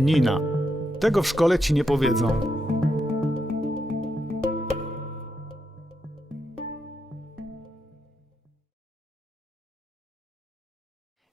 Nina. Tego w szkole ci nie powiedzą.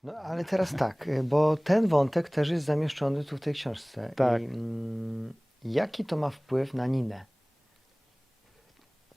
No ale teraz tak, bo ten wątek też jest zamieszczony tu w tej książce. Tak. I, mm, jaki to ma wpływ na Ninę?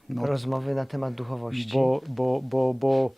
No, Rozmowy na temat duchowości. bo, bo, bo, bo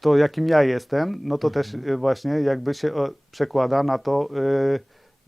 to jakim ja jestem, no to też y, właśnie jakby się przekłada na to,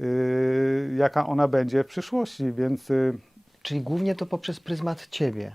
y, y, jaka ona będzie w przyszłości, więc y, Czyli głównie to poprzez pryzmat ciebie.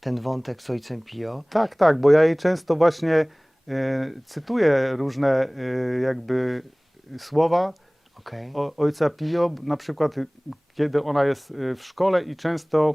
Ten wątek z ojcem Pio. tak, tak, bo ja jej często właśnie y, cytuję różne y, jakby słowa Okej. o, ojca Pio, na przykład kiedy ona jest y, w szkole i często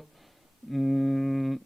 mm,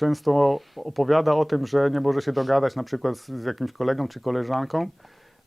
często opowiada o tym, że nie może się dogadać na przykład z, z jakimś kolegą czy koleżanką,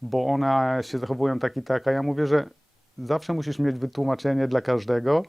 bo one się zachowują tak i tak, a ja mówię, że zawsze musisz mieć wytłumaczenie dla każdego,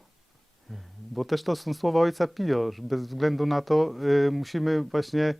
bo też to są słowa ojca Pio, że bez względu na to y, musimy właśnie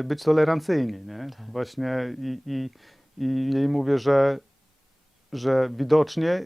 y, być tolerancyjni, nie? Właśnie i, i, i jej mówię, że, że widocznie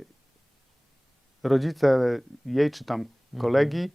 rodzice jej czy tam kolegi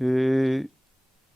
y,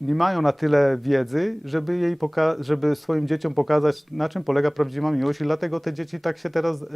nie mają na tyle wiedzy, żeby, jej żeby swoim dzieciom pokazać, na czym polega prawdziwa miłość i dlatego te dzieci tak się teraz y,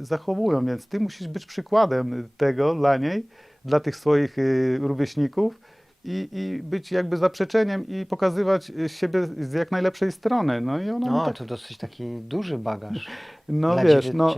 zachowują, więc ty musisz być przykładem tego dla niej, dla tych swoich y, rówieśników i, i być jakby zaprzeczeniem i pokazywać siebie z jak najlepszej strony. No i ona No, tak, to dosyć taki duży bagaż no dla wiesz, no,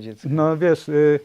dziecka. no wiesz, y,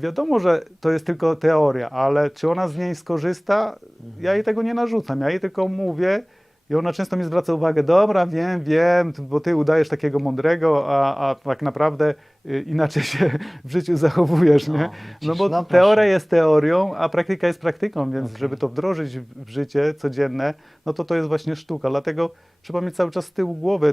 wiadomo, że to jest tylko teoria, ale czy ona z niej skorzysta, ja jej tego nie narzucam, ja jej tylko mówię i ona często mi zwraca uwagę, dobra, wiem, wiem, bo ty udajesz takiego mądrego, a, a tak naprawdę y, inaczej się w życiu zachowujesz, nie? No, No bo no teoria jest teorią, a praktyka jest praktyką, więc Okej. żeby to wdrożyć w życie codzienne, no to to jest właśnie sztuka. Dlatego trzeba mieć cały czas z tyłu głowy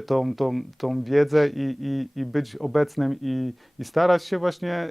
tą, tą, tą wiedzę i, i, i być obecnym i, i starać się właśnie y,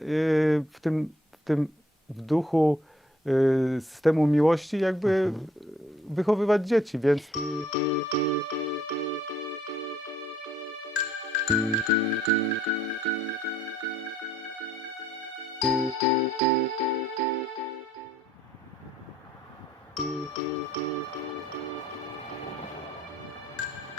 w tym, w tym w duchu y, systemu miłości jakby wychowywać dzieci, więc...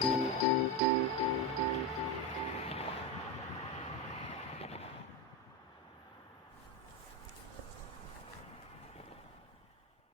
Thank you.